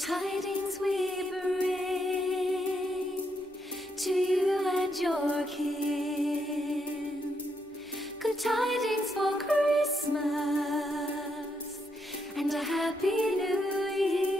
tidings we bring to you and your kin. Good tidings for Christmas and a happy new year.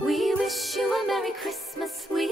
We wish you a Merry Christmas. We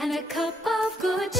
and a cup of good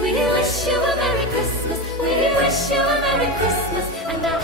We wish you a Merry Christmas. We wish you a Merry Christmas and a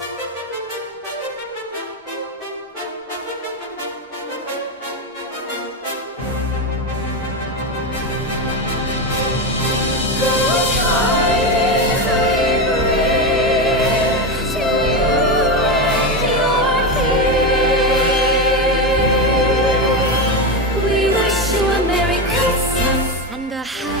Yeah.